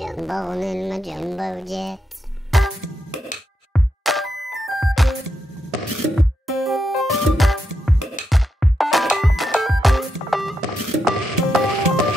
Jumbo in my jumbo jet.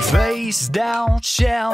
Face down, shell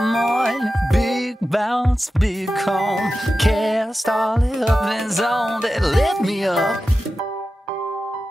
big bounce, big calm. Cast all the up on that lift me up.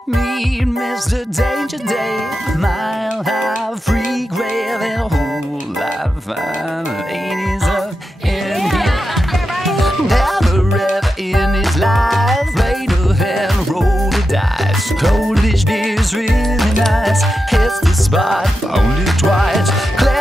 Meet Mr. Danger Day, mile high, free grave, and a whole lot of fun ladies Foliage is really nice. Hits the spot only twice. Claire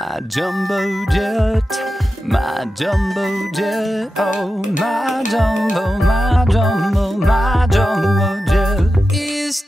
My jumbo jet, my jumbo jet, oh my jumbo, my jumbo, my jumbo jet is.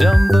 Jumbo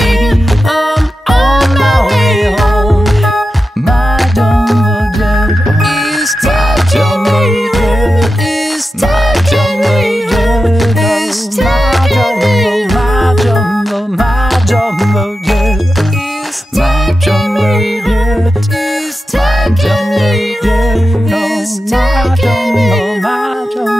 Stay